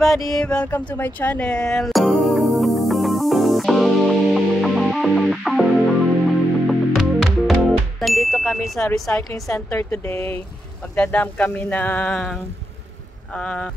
everybody! Welcome to my channel! Nandito kami sa recycling center today. Magdadam kami ng uh,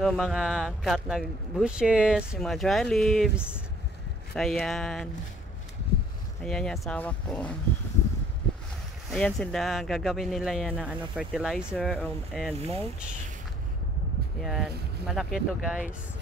to mga cut na bushes, yung mga dry leaves. Ayan. Ayan yung asawa ko. Ayan sila, gagawin nila yan ng ano, fertilizer and mulch. Yan, malaki to guys.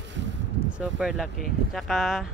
Super laki. Tsaka,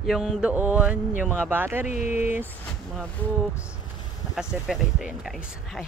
yung doon, yung mga batteries, mga books, nakaseparate yan guys. Ay,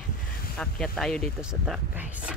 akyat tayo dito sa truck guys.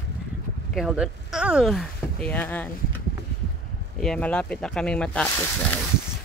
Okay, hold on. Uh, ayan. Ayan, malapit na kaming matapos guys.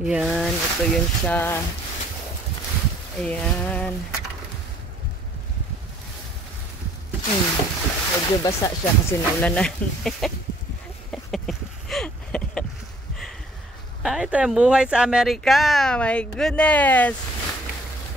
Ayan, ito yun siya. Ayan. Hmm, medyo basa siya kasi naulanan. ah, ito yung buhay sa Amerika. My goodness.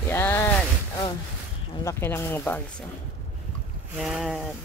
Yan. Oh, ang laki ng mga bags. Oh. Yan.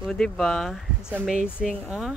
O, oh, diba? It's amazing. Oh.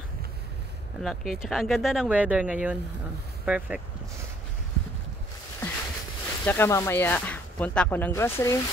Ang laki. Tsaka ang ganda ng weather ngayon. Oh, perfect. Tsaka mamaya, punta ako ng grocery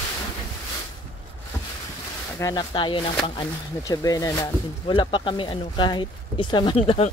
maghanap tayo ng pang ano, na natin. Wala pa kami ano kahit isa man lang.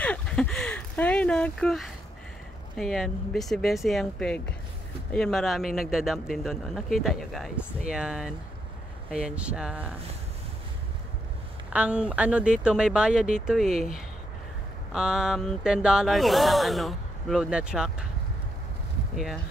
Ay nako. Ayan, busy-busy ang pig. Ayun, maraming nagda-dump din doon. Oh, nakita nyo guys. Ayan. Ayan siya. Ang ano dito, may bayad dito eh. Um, $10 isang ano, load na truck. Yeah.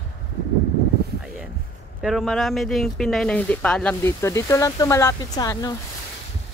Pero marami ding Pinay na hindi pa alam dito. Dito lang to malapit sa ano.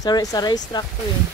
Sa, sa racetrack to yun.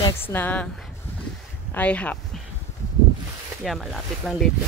Next na IHOP. Yeah, malapit lang dito.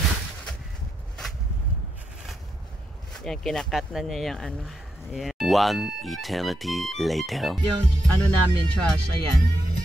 Yan, kinakat na niya yung ano. Ayan. One eternity later. Yung ano namin, trash, ayan.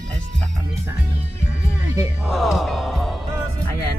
Nasta kami sa ano. Ayan.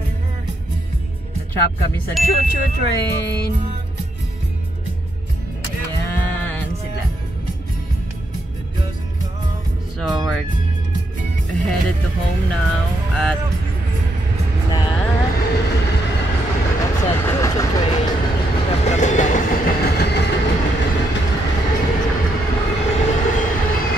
Na-trap kami sa choo-choo train.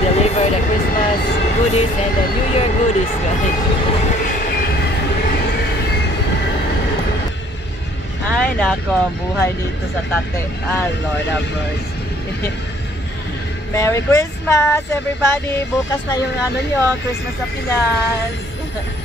Deliver the Christmas goodies and the New Year goodies, guys. Ay, nako, buhay dito sa tate. Ah, Lord of mercy. Merry Christmas, everybody! Bukas na yung ano nyo, Christmas sa Pinas.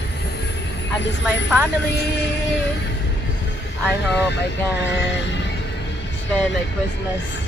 And this my family. I hope I can spend a Christmas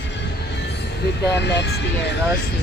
with them next year. See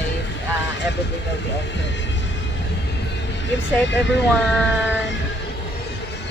if uh, everything will be okay. Keep safe everyone!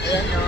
Ayan o. No?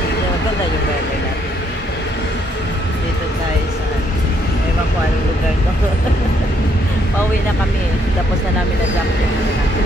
Ayan, maganda yung weather natin. Dito tayo sa ewan ko anong lugar to. Pauwi na kami. Tapos na namin na-jump yung ano natin.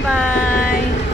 bye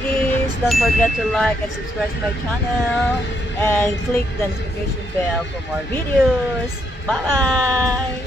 Please don't forget to like and subscribe to my channel and click the notification bell for more videos. Bye-bye.